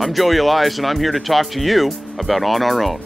I'm Joey Elias, and I'm here to talk to you about On Our Own.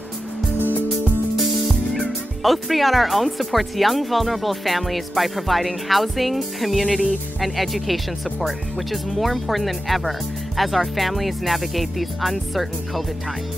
Oathbree on Our Own supports young, vulnerable families by providing housing, community, and education support, which is more important than ever as our families navigate these uncertain COVID times.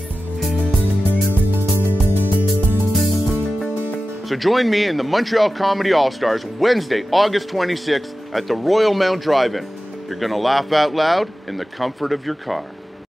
So join me in the Montreal Comedy All Stars Wednesday, August 26th at the Royalmount Drive In. You're going to laugh out loud in the comfort of your car.